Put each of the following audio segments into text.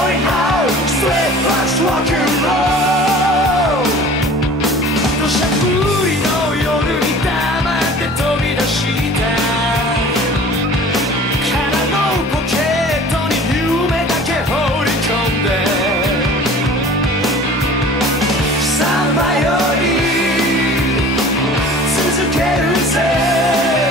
boy how, straight flash rock and roll.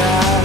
Yeah.